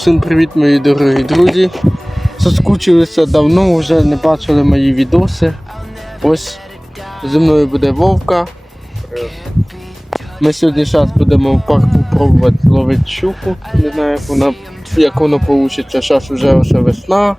Всім привіт, мої дорогі друзі. Соскучилися давно, вже не бачили мої відоси. Ось зі мною буде Вовка. Ми сьогодні зараз будемо в парку пробувати ловити щуку. Не знаю, як вона як воно вийде. Зараз вже весна.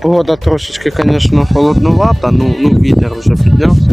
Погода трошечки, звісно, холодновата, ну, ну вітер вже піднявся.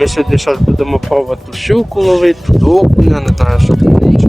Ми сьогодні зараз будемо пробувати щуку ловити, тут окуня, не знаю, що вийде.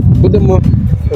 Будемо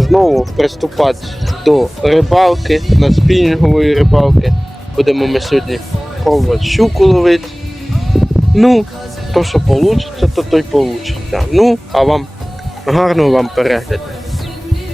знову приступати до рибалки, на спінінгової рибалки. Будемо ми сьогодні пробувати щуку ловити. Ну, то, що вийде, то то й вийде. Ну, а вам гарного вам перегляду.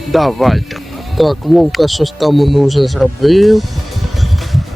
Давайте. Так, Вовка щось там воно вже зробив.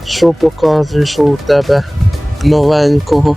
Що показує, що у тебе новенького.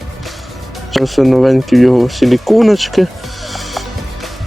Все новенькі в його силіконочки.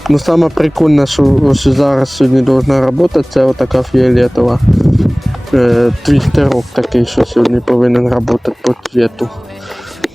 Ну саме прикольне, що ось зараз сьогодні должна працювати, це отака фіолетова. Е, твістерок такий, що сьогодні повинен працювати по цвету.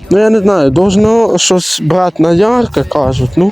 Ну я не знаю, должно щось брати на ярке, кажуть, ну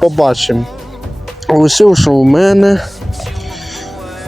побачимо. Ось що у мене.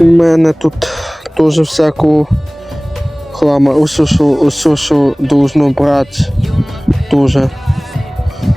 У мене тут теж всякого хлама. Ось що, ось що должно брати теж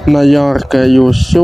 на ярке і ось.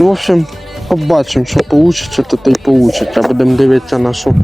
Ну, в общем, побачимо, що вийде, то й вийде. Будемо дивитися на що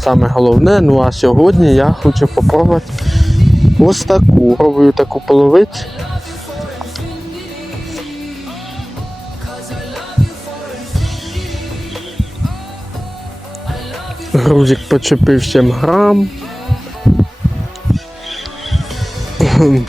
саме головне. Ну а сьогодні я хочу попробувати ось таку. Пробую таку половити. Грузик почепив 7 грам.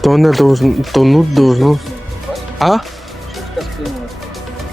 То не должно, тонуть должно. А?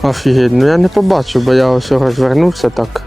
Офігеть, ну я не побачив, бо я ось розвернувся так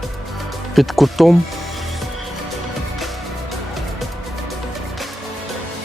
під кутом.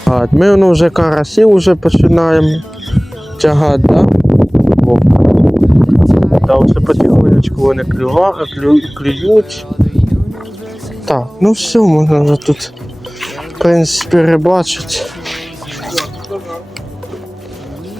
А, ми воно вже карасів вже починаємо тягати, да? Та ось потихонечку вони клюва, клю, клюють. Так, ну все, можна вже тут в принципі рибачити.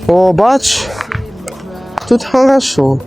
О, бач, тут хорошо.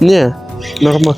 Не, нормально.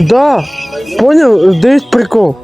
Да, понял, дивись прикол.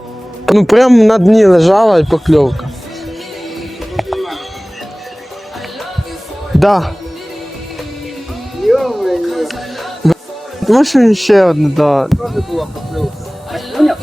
Ну прям на дні лежала і покльовка. Да. Може ще одне, да. Теж була покльовка. Я поняв?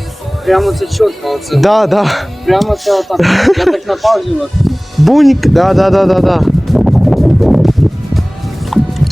Прямо це чітко, оце. Да, да. Прямо це отак. Я так на паузі от. Буньк, да, да, да, да, да.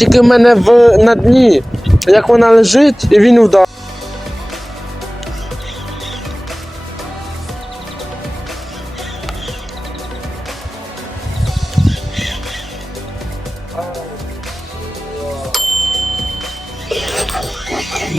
Тільки в мене в на дні. Як вона лежить, і він удар.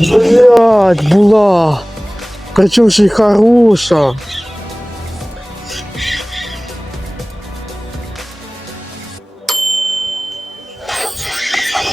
Блять, була. Причому ще хороша.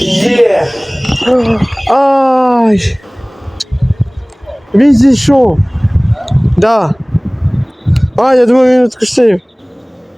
Є! Ай! Він зійшов. Да. А, я думаю, він відкусив.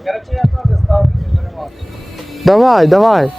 Короче, я теж ставлю перемагу. Давай, давай.